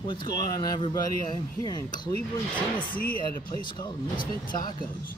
What's going on, everybody? I'm here in Cleveland, Tennessee at a place called Misfit Tacos.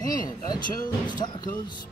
And I chose tacos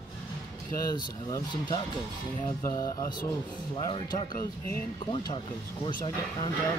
because I love some tacos. They have uh, also flour tacos and corn tacos. Of course, I got Roundel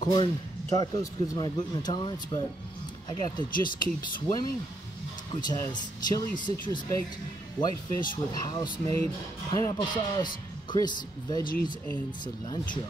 corn tacos because of my gluten intolerance, but I got the Just Keep Swimming, which has chili, citrus baked, white fish with house-made pineapple sauce, crisp veggies, and cilantro.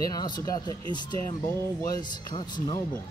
Then I also got the Istanbul was Constantinople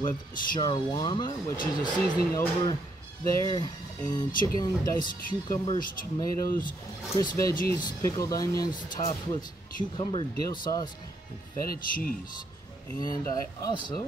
with shawarma, which is a seasoning over there, and chicken, diced cucumbers, tomatoes, crisp veggies, pickled onions, topped with cucumber dill sauce and feta cheese. And I also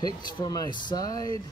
picked for my side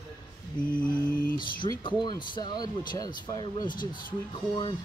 the street corn salad, which has fire roasted sweet corn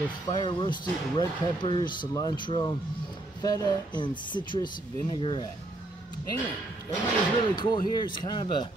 with fire roasted red peppers, cilantro, feta, and citrus vinaigrette. And everybody's really cool here. It's kind of a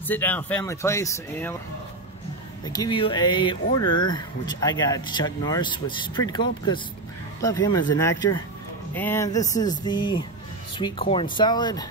sit down family place and they give you a order, which I got Chuck Norris, which is pretty cool because love him as an actor. And this is the sweet corn salad.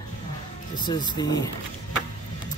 This is the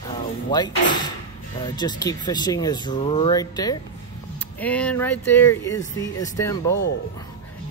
uh, white. Uh, just keep fishing is right there. And right there is the Istanbul.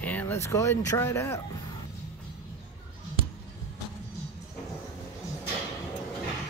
And let's go ahead and try it out.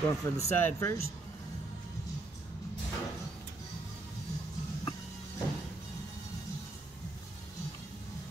Going for the side first.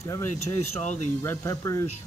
Definitely taste all the red peppers,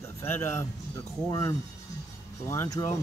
the feta, the corn, cilantro.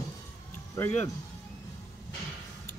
Very good.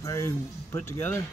Very put together.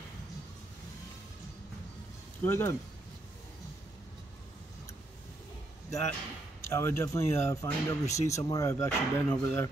Very good. That I would definitely uh, find overseas somewhere. I've actually been over there.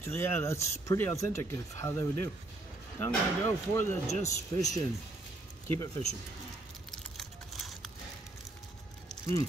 So yeah, that's pretty authentic of how they would do. I'm gonna go for the just fishing. Keep it fishing. Mmm.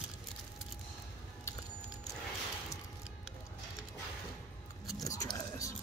Let's try this.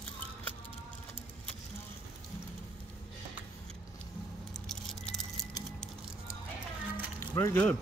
Very good.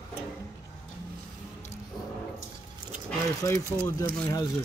Very flavorful. It definitely has a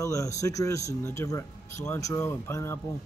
all the citrus and the different cilantro and pineapple.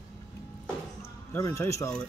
Definitely taste all of it.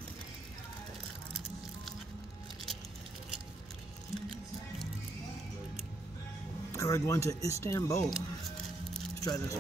We're going to Istanbul. Let's try this.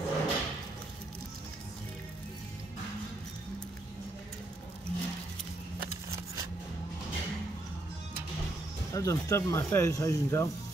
I have some stuff in my face, as you can tell.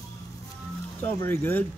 It's all very good.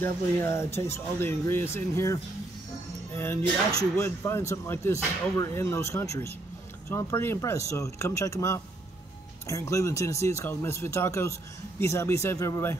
Definitely uh, taste all the ingredients in here. And you actually would find something like this over in those countries. So I'm pretty impressed. So come check them out. Here in Cleveland, Tennessee, it's called Misfit Tacos. Peace out, be safe, everybody.